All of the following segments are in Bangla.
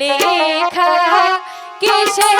লেখা কিসের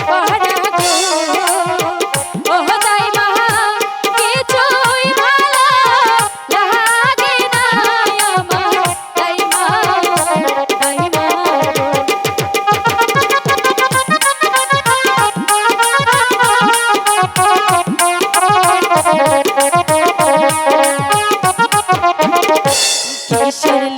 পরাগো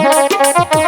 Thank you.